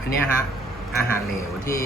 อันนี้ฮะอาหารเหลวที่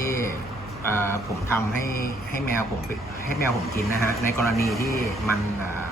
ผมทำให้ให้แมวผมให้แมวผมกินนะฮะในกรณีที่มัน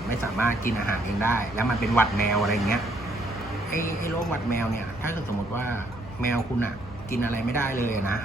ไม่สามารถกินอาหารเองได้ แล้วมันเป็นหวัดแมวอะไรเงี้ยไอ้ไอ้โรคหวัดแมวเนี่ย ถ้าเกิดสมมติว่าแมวคุณอะกินอะไรไม่ได้เลยนะ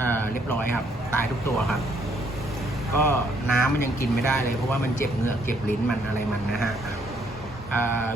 อ่าเรียบร้อยครับ ตายทุกตัวครับ ก็น้ำมันยังกินไม่ได้เลย เพราะว่ามันเจ็บเหงือกเจ็บลิ้นมันอะไรมันนะฮะ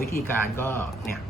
วิธีการก็เนี่ย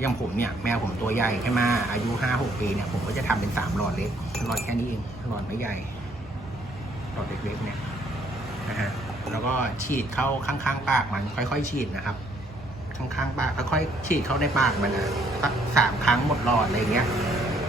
อย่างผมเนี่ยแมวผมตัวใหญ่ใช่ไหมอายุห้าหกปีเนี่ยผมก็จะทำเป็นสามหลอดเล็กหลอดแค่นี้เองหลอดไม่ใหญ่หลอดเล็กๆเนี่ยนะฮะแล้วก็ฉีดเข้าข้างๆปากมันค่อยๆ ฉีดนะครับ ข้างๆปากค่อยๆฉีดเข้าในปากมันนะสักสามครั้งหมดหลอดอะไรเงี้ย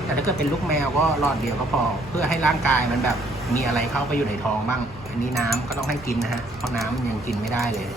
แต่ถ้าเกิดเป็นลูกแมวก็หลอดเดียวก็พอ เพื่อให้ร่างกายมันแบบมีอะไรเข้าไปอยู่ในท้องบ้าง อันนี้น้ำก็ต้องให้กินนะฮะเพราะน้ำมันยังกินไม่ได้เลย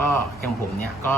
ก็อย่างผมเนี่ยก็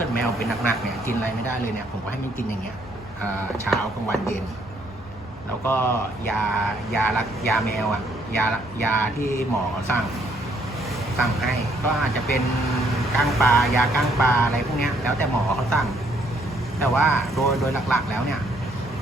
กิดแมวเป็นหนักๆเนี่ยกินอะไรไม่ได้เลยเนี่ยผมก็ให้มันกินอย่างเงี้ยเช้ากลางวันเย็น แล้วก็ยายารักยาแมวอะยายาที่หมอสั่งสั่งให้ ก็อาจจะเป็นก้างปลายาก้างปลาอะไรพวกเนี้ยแล้วแต่หมอเขาสั่ง แต่ว่าโดยโดยหลักๆ แล้วเนี่ย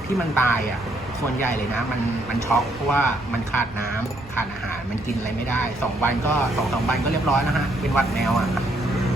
ที่มันตายอะส่วนใหญ่เลยนะ มันมันช็อกเพราะว่ามันขาดน้ำขาดอาหารมันกินอะไรไม่ได้สองวันก็สองสองวันก็เรียบร้อยแล้วฮะเป็นวัดแมวอะ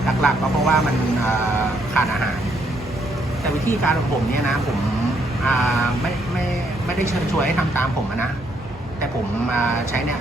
หลักๆก็เพราะว่ามันขาดอาหาร แต่วิธีการของผมเนี่ยนะผมไม่ไม่ไม่ได้เชิญชวนให้ทำตามผมนะ แต่ผมใช้เนี่ย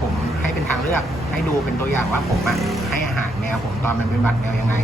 ผมให้เป็นทางเลือกให้ดูเป็นตัวอย่างว่าผมอะให้อาหารแมวผมตอนมันเป็นบัตรแมวยังไง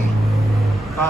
ก็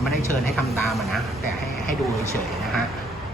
ไม่ได้เชิญให้ทำตามนะแต่ให้ให้ดูเฉยๆนะฮะ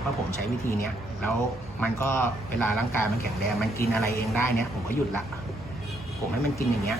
ว่าผมใช้วิธีเนี้ยแล้วมันก็เวลาร่างกายมันแข็งแรงมันกินอะไรเองได้เนี่ยผมก็หยุดละผมให้มันกินอย่างเงี้ย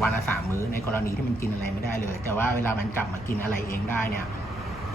วันละสามมื้อในกรณีที่มันกินอะไรไม่ได้เลย แต่ว่าเวลามันกลับมากินอะไรเองได้เนี่ย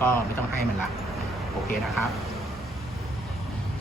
ก็ไม่ต้องให้มันละโอเคนะครับ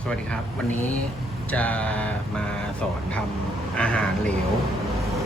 สวัสดีครับ วันนี้จะมาสอนทำอาหารเหลว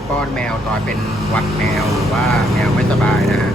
ป้อนแมวตอนเป็นหวัดแมวหรือว่าแมวไม่สบายนะฮะ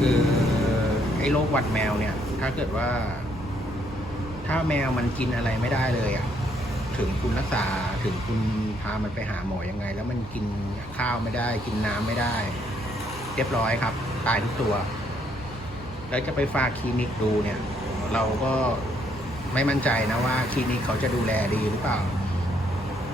คือไอ้โรคหวัดแมวเนี่ย ถ้าเกิดว่า ถ้าแมวมันกินอะไรไม่ได้เลยอะ ถึงคุณรักษาถึงคุณพามันไปหาหมอยังไง แล้วมันกินข้าวไม่ได้ กินน้ำไม่ได้ เรียบร้อยครับ ตายทุกตัว แล้วจะไปฝากคลินิกดูเนี่ย เราก็ไม่มั่นใจนะว่าคลินิกเขาจะดูแลดีหรือเปล่า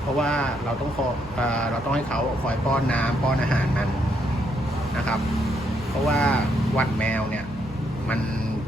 เพราะว่าเราต้องคอเราต้องให้เขาคอยป้อนน้ำป้อนอาหารมันนะครับ เพราะว่าวัดแมวเนี่ย มัน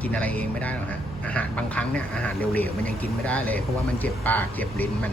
กินอะไรเองไม่ได้หรอกฮะ อาหารบางครั้งเนี่ยอาหารเหลวๆมันยังกินไม่ได้เลย เพราะว่ามันเจ็บปากเจ็บลิ้นมัน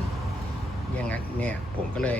อย่างนั้นเนี่ย ผมก็เลย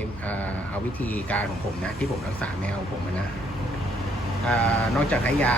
เอาวิธีการของผมนะ ที่ผมรักษาแมวผมนะอนอกจากให้ยา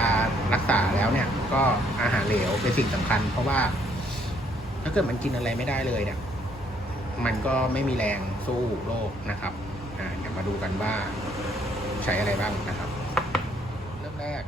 รักษาแล้วเนี่ย ก็อาหารเหลวเป็นสิ่งสำคัญ เพราะว่า ถ้าเกิดมันกินอะไรไม่ได้เลยเนี่ย มันก็ไม่มีแรงสู้โรคนะครับเดี๋ยวมาดูกันว่าใช้อะไรบ้างนะครับ เริ่มแรก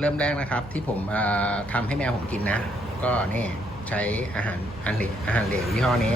เริ่มแรกนะครับที่ผมเอ่อทำให้แมวผมกินนะ ก็นี่ใช้อาหารอาหารเหลวอาหารเหลวยี่ห้อนี้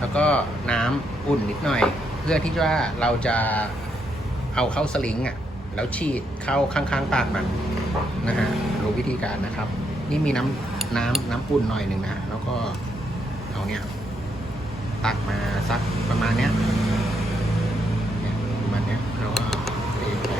แล้วก็น้ำอุ่นนิดหน่อย เพื่อที่ว่าเราจะเอาเข้าสลิงอะแล้วฉีดเข้าข้างๆปากมันนะฮะรู้วิธีการนะครับ นี่มีน้ำน้ำน้ำอุ่นหน่อยหนึ่งนะแล้วก็เอาเนี่ยตักมาสักประมาณเนี้ยเนี่ยประมาณเนี้ยแล้วก็เทไป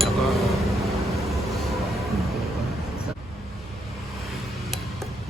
แล้วก็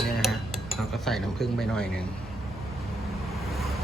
เนี่ยนะฮะเรา ก็ใส่งไปหน่อยหนึ่ง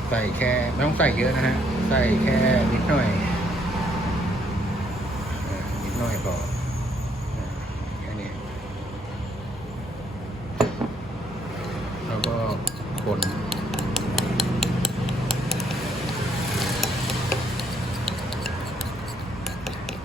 ใส่แค่ไม่ต้องใส่เยอะนะฮะ ใส่แค่นิดหน่อยนิดหน่อยพอแค่นี้แล้วก็คน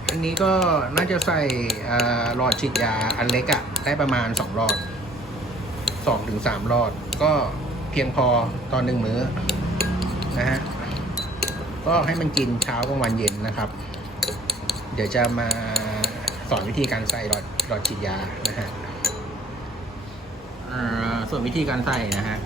อันนี้ก็น่าจะใส่เอ่อหลอดฉีดยาอันเล็กอะได้ประมาณสองหลอดสองถึงสามหลอด ก็เพียงพอตอนหนึ่งมื้อนะฮะก็ให้มันกินเช้ากลางวันเย็นนะครับ เดี๋ยวจะมาสอนวิธีการใส่หลอดหลอดฉีดยานะฮะส่วนวิธีการใส่นะฮะ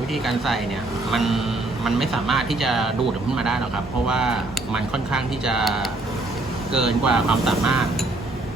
วิธีการใส่เนี่ยมันมันไม่สามารถที่จะดูดขึ้นมาได้หรอกครับ เพราะว่ามันค่อนข้างที่จะเกินกว่าความสามารถ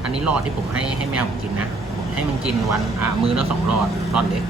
อันนี้หลอดที่ผมให้ให้แมวผมกินนะ ให้มันกินวันอ่ามือละสองหลอดหลอดเล็ก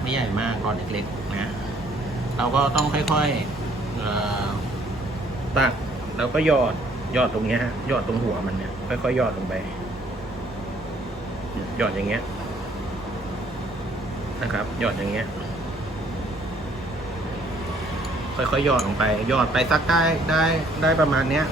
ไม่ใหญ่มากหลอดเล็กๆนะเราก็ต้องค่อยๆตักแล้วก็หยอดหยอดตรงเนี้ยฮะหยอดตรงหัวมันเนี่ยค่อยๆหยอดลงไปหยอดอย่างเงี้ย นะครับ หยอดอย่างเงี้ย ค่อยๆหยอดลงไปหยอดไปสักได้ได้ได้ประมาณเนี้ย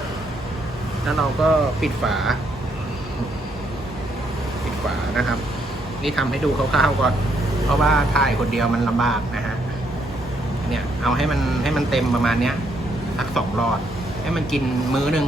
แล้วเราก็ปิดฝา นะครับ นี่ทำให้ดูคร่าวๆก่อน เพราะว่าถ่ายคนเดียวมันลำบากนะฮะเนี่ยเอาให้มันให้มันเต็มประมาณเนี้ยสักสองหลอด ให้มันกินมื้อหนึ่ง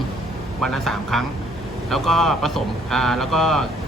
วันละสามครั้ง แล้วก็ผสมอ่าแล้วก็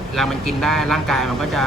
เวลามันกินได้ร่างกายมันก็จะ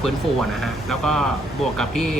ฟื้นฟูนะฮะ แล้วก็บวกกับที่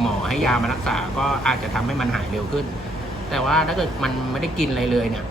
หมอให้ยามารักษา ก็อาจจะทำให้มันหายเร็วขึ้น แต่ว่าถ้าเกิดมันไม่ได้กินอะไรเลยเนี่ย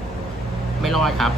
ไม่รอดครับ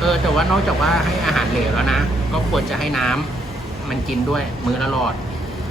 เออ แต่ว่านอกจากว่าให้อาหารเหลวแล้วนะ ก็ควรจะให้น้ำ มันกินด้วยมือละหลอด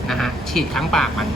นะฮะฉีดข้างปากมัน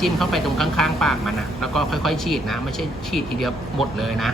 จิ้มเข้าไปตรงข้างๆ ปากมันนะแล้วก็ค่อยๆ ฉีดนะ ไม่ใช่ฉีดทีเดียวหมดเลยนะ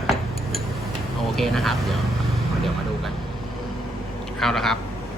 โอเคนะครับ เดี๋ยวเดี๋ยวมาดูกันเอาละครับ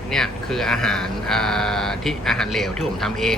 เนี่ยคืออาหารอ่าที่อาหารเหลวที่ผมทำเอง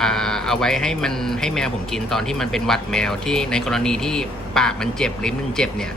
อ่าเอาไว้ให้มันให้แมวผมกินตอนที่มันเป็นวัดแมวที่ในกรณีที่ปากมันเจ็บลิ้นมันเจ็บเนี่ย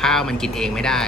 ข้าวมันกินเองไม่ได้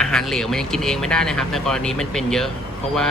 อาหารเหลวมันยังกินเองไม่ได้นะครับ ในกรณีมันเป็นเยอะ เพราะว่า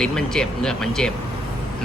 ลิ้นมันเจ็บเหงือกมันเจ็บ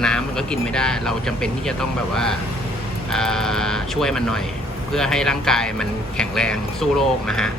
น้ำมันก็กินไม่ได้ เราจำเป็นที่จะต้องแบบว่าช่วยมันหน่อย เพื่อให้ร่างกายมันแข็งแรงสู้โรคนะฮะ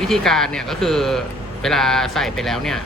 วิธีการเนี่ยก็คือเวลาใส่ไปแล้วเนี่ย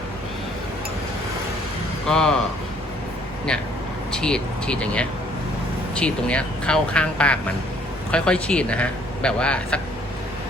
ก็เนี่ยฉีดฉีดอย่างเงี้ยฉีดตรงเนี้ยเข้าข้างปากมัน ค่อยๆฉีดนะฮะแบบว่าสัก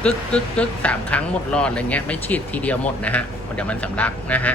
กึกกึกกึกสามครั้งหมดหลอดอะไรเงี้ยไม่ฉีดทีเดียวหมดนะฮะเดี๋ยวมันสำลักนะฮะ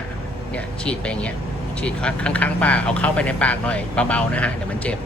เนี่ยฉีดไปอย่างเงี้ยฉีดข้างข้างๆปากเอาเข้าไปในปากหน่อยเบาๆนะฮะเดี๋ยวมันเจ็บ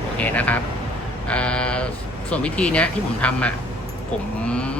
โอเคนะครับส่วนวิธีเนี้ยที่ผมทำอะผม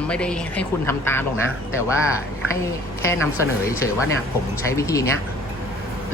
ไม่ได้ให้คุณทำตามหรอกนะ แต่ว่าให้แค่นำเสนอเฉยๆว่าเนี่ยผมใช้วิธีเนี้ย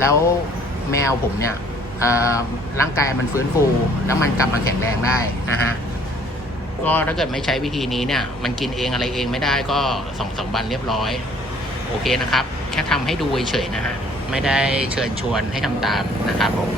แล้วแมวผมเนี่ยร่างกายมันฟื้นฟูแล้วมันกลับมาแข็งแรงได้นะฮะ ก็ถ้าเกิดไม่ใช้วิธีนี้เนี่ย มันกินเองอะไรเองไม่ได้ก็สองสามวันเรียบร้อย โอเคนะครับ แค่ทำให้ดูเฉยๆนะฮะไม่ได้เชิญชวนให้ทำตามนะครับผม